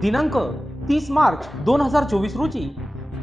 दिनांक तीस मार्च दोन हजार चोवीस रोजी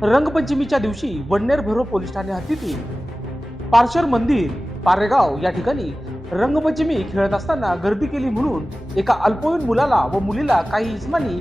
रंगपंचमीच्या दिवशी वडनेर भैरव पोलीस ठाणे हद्दीतील पार्शर मंदिर पारेगाव या ठिकाणी रंगपंचमी खेळत असताना गर्दी केली म्हणून एका अल्पवयीन मुलाला व मुलीला काही इसमानी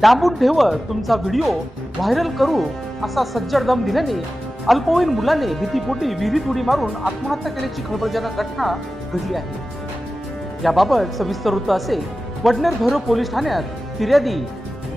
डांबून ठेवत तुमचा व्हिडिओ व्हायरल करू असा सज्जड दम दिल्याने अल्पवयीन मुलाने भीतीपोटी विहिरीत उडी मारून आत्महत्या केल्याची खळबळजनक घटना घडली आहे. याबाबत सविस्तर वृत्त असे वडनेर भैरव पोलीस ठाण्यात फिर्यादी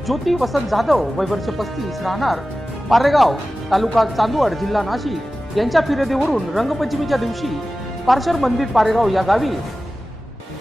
ज्योती वसंत जाधव वय वर्ष पस्तीस राहणार पारेगाव तालुका चांदवड जिल्हा नाशिक. यांच्या फिर्यादीवरून रंगपंचमीच्या दिवशी पार्शर मंदिर पारेगाव या गावी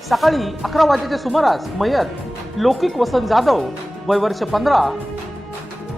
सकाळी अकरा वाजेच्या सुमारास मयत लौकिक वसंत जाधव वय वर्ष पंधरा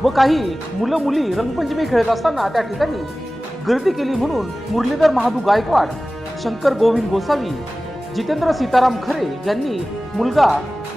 व काही मुलं मुली रंगपंचमी खेळत असताना त्या ठिकाणी गर्दी केली म्हणून मुरलीधर महादू गायकवाड शंकर गोविंद गोसावी जितेंद्र सीताराम खरे यांनी मुलगा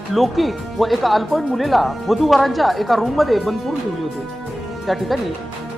लौकिक व एका अल्पवयीन मुलीला वधूवरांच्या एका रूममध्ये बंद करून ठेवली होते. त्या ठिकाणी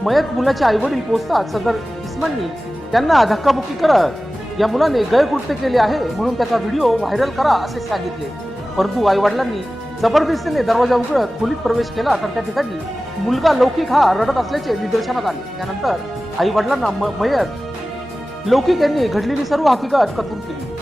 मयत मुलाचे आईवडील पोहोचताच सदर इस्मांनी त्यांना धक्काबुक्की करत या मुलाने गैरकृत्य केले आहे म्हणून त्याचा व्हिडिओ व्हायरल करा असे सांगितले. परंतु आईवडिलांनी जबरदस्तीने दरवाजा उघडत खोलीत प्रवेश केला तर त्या ठिकाणी मुलगा लौकिक हा रडत असल्याचे निदर्शनात आले. त्यानंतर आई वडिलांना मयत लौकिक यांनी घडलेली सर्व हकीकत कथून केली.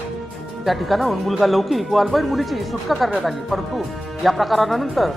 त्या ठिकाणाहून मुलगा लौकिक व अल्पवयीन मुलीची सुटका करण्यात आली. परंतु या प्रकारानंतर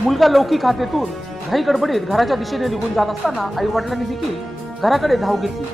मुलगा लौकिक खातेतून घाई गडबडीत घराच्या दिशेने निघून जात असताना आई वडिलांनी देखील घराकडे धाव घेतली.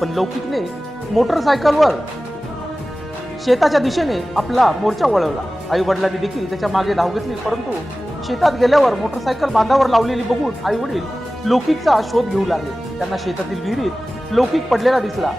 पण लौकिकने मोटरसायकलवर शेताच्या दिशेने आपला मोर्चा वळवला. आई वडिलांनी देखील त्याच्यामागे धाव घेतली परंतु शेतात गेल्यावर मोटरसायकल बांधावर लावलेली बघून आई वडील लौकिकचा शोध घेऊ लागले. त्यांना शेतातील विहिरीत लौकिक पडलेला दिसला.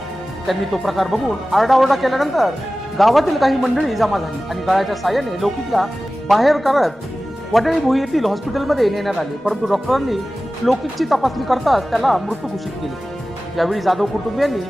त्यांनी तो प्रकार बघून आरडाओरडा केल्यानंतर गावातील काही मंडळी जमा झाली आणि गळाच्या साह्याने लौकिकला बाहेर करत वडळी भुई येथील हॉस्पिटलमध्ये नेण्यात आले. परंतु डॉक्टरांनी लौकिकची तपासणी करताच त्याला मृत्यू घोषित केले. यावेळी जाधव कुटुंबियांनी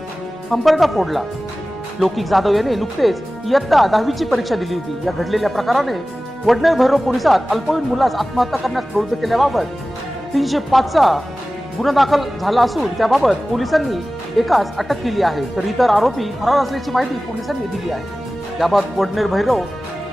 हंबरडा फोडला. लौकिक जाधव याने नुकतेच इयत्ता दहावीची परीक्षा दिली होती. या घडलेल्या प्रकाराने वडनेर भैरव पोलिसात अल्पवयीन मुलास आत्महत्या करण्यास प्रवृत्त केल्याबाबत तीनशे पाचचा गुन्हा दाखल झाला असून त्याबाबत पोलिसांनी एकाच अटक केली आहे. तर इतर आरोपी फरार असल्याची माहिती पोलिसांनी दिली आहे. याबाबत वडनेर भैरव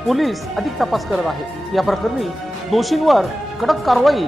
पोलीस अधिक तपास करत आहेत या प्रकरणी दोषींवर कडक कारवाई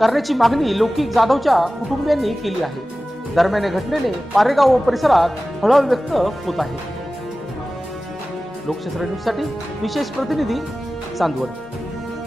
करण्याची मागणी लौकिक जाधवच्या कुटुंबियांनी केली आहे. दरम्यान या घटनेने पारेगाव व परिसरात हळहळ व्यक्त होत आहे. लोकशास्त्र न्यूजसाठी विशेष प्रतिनिधी चांदवड.